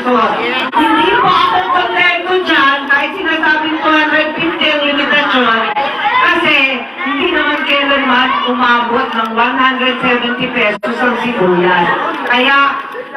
pesos. Hindi po ako kontento dyan kahit sinasabing 250 ang limitasyon kasi hindi naman kailanman umabot ng 170 pesos ang sibuyas. Kaya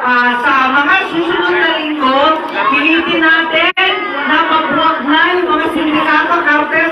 ah, sa mga susunod na linggo, pilitin natin na magbuwag na yung mga sindikato, cartel,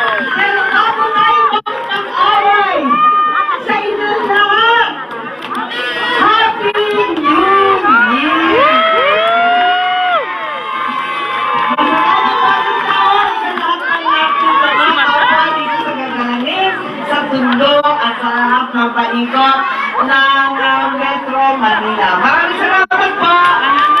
lahat ng uh, Metro Manila. Maraming salamat po!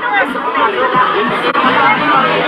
não é surpresa.